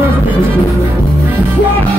One.